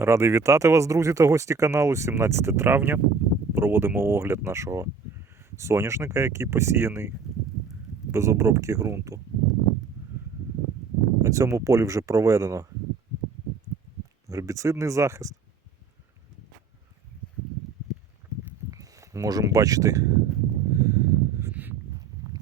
Радий вітати вас, друзі та гості каналу. 17 травня. Проводимо огляд нашого соняшника, який посіяний без обробки ґрунту. На цьому полі вже проведено гербіцидний захист. Можемо бачити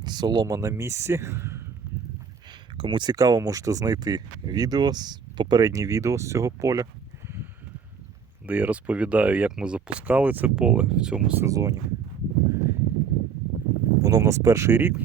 солома на місці. Кому цікаво, можете знайти відео, попереднє відео з цього поля де я розповідаю, як ми запускали це поле в цьому сезоні. Воно в нас перший рік.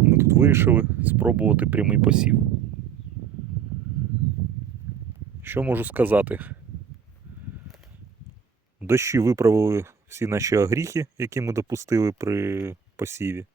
Ми тут вирішили спробувати прямий посів. Що можу сказати? Дощі виправили всі наші огріхи, які ми допустили при посіві.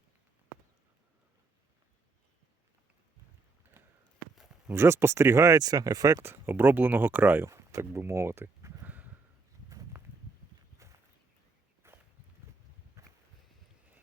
Вже спостерігається ефект обробленого краю, так би мовити.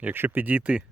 Якщо підійти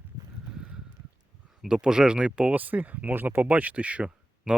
до пожежної полоси, можна побачити, що на,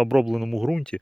обробленому ґрунті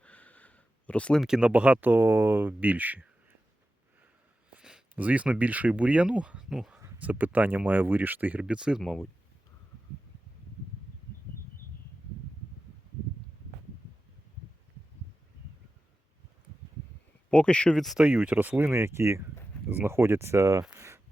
рослинки набагато більші. Звісно, більше і бур'яну. Ну, це питання має вирішити гербіцид, мабуть. Поки що відстають рослини, які знаходяться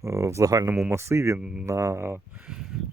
в загальному масиві на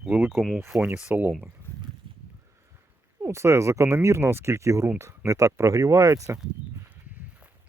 великому фоні соломи. Ну, це закономірно, оскільки ґрунт не так прогрівається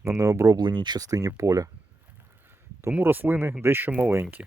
на необробленій частині поля. Тому рослини дещо маленькі,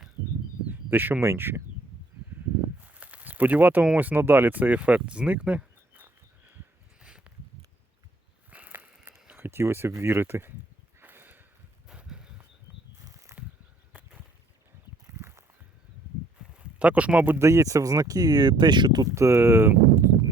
дещо менші. Сподіватимемось, надалі цей ефект зникне. Хотілося б вірити. Також, мабуть, дається в знаки те, що тут е,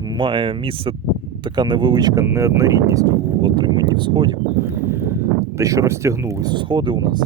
має місце така невеличка неоднорідність у отриманні всходів. Дещо розтягнулись всходи у нас.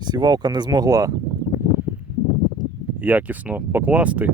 Сівалка не змогла якісно покласти.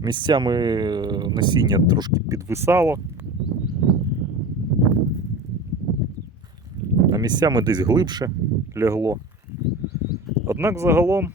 Місцями е, насіння трошки підвисало. а місцями десь глибше лягло. Однак загалом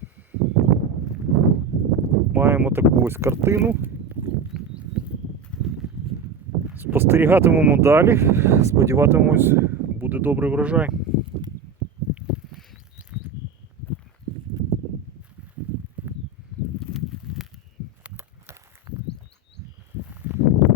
маємо таку ось картину. Спостерігатимемо далі. Сподіватимемось, буде добрий врожай.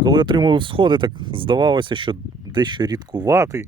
Коли отримував сходи, так здавалося, що дещо рідкуватий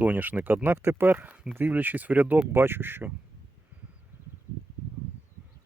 соняшник. Однак тепер, дивлячись в рядок, бачу, що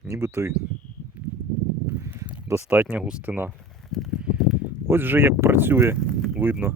нібито й достатня густина. Ось вже як працює, видно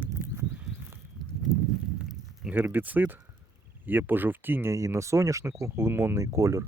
гербіцид, є пожовтіння і на соняшнику лимонний колір.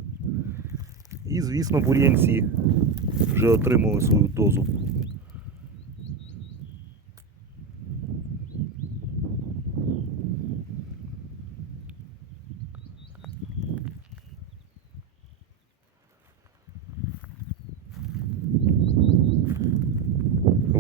І, звісно, бур'янці вже отримали свою дозу.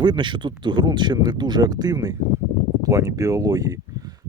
Видно, що тут ґрунт ще не дуже активний в плані біології.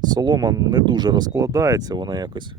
Солома не дуже розкладається, вона якось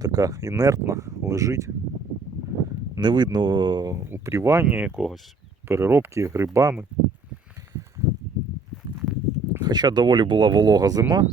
така інертна, лежить. Не видно упрівання якогось, переробки грибами. Хоча доволі була волога зима,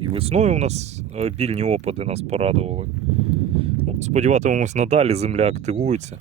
і весною у нас е, обільні опади нас порадували. Сподіватимемось надалі, земля активується.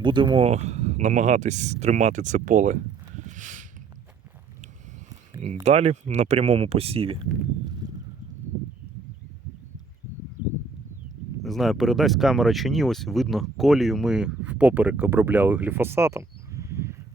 Будемо намагатись тримати це поле далі на прямому посіві. Не знаю, передасть камера чи ні, ось видно колію ми впоперек обробляли гліфосатом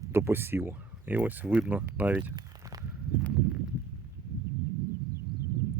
до посіву. І ось видно навіть,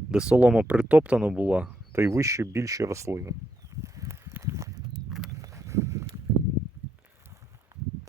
де солома притоптана була, та й вище більші рослини.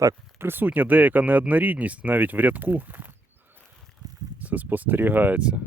Так, присутня деяка неоднорідність навіть в рядку. Це спостерігається.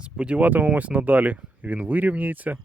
Сподіватимемось надалі, він вирівняється,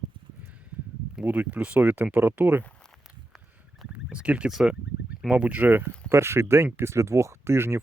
будуть плюсові температури. Оскільки це мабуть, вже перший день після двох тижнів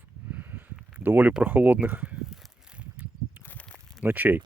доволі прохолодних ночей.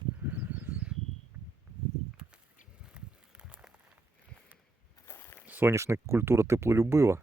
Соняшник культура теплолюбива.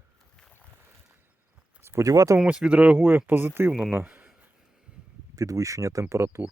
Сподіватимемось, відреагує позитивно на підвищення температур.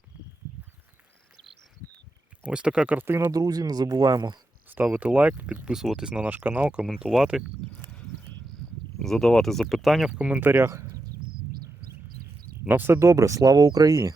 Ось така картина, друзі. Не забуваємо ставити лайк, підписуватись на наш канал, коментувати, задавати запитання в коментарях. На все добре, слава Україні!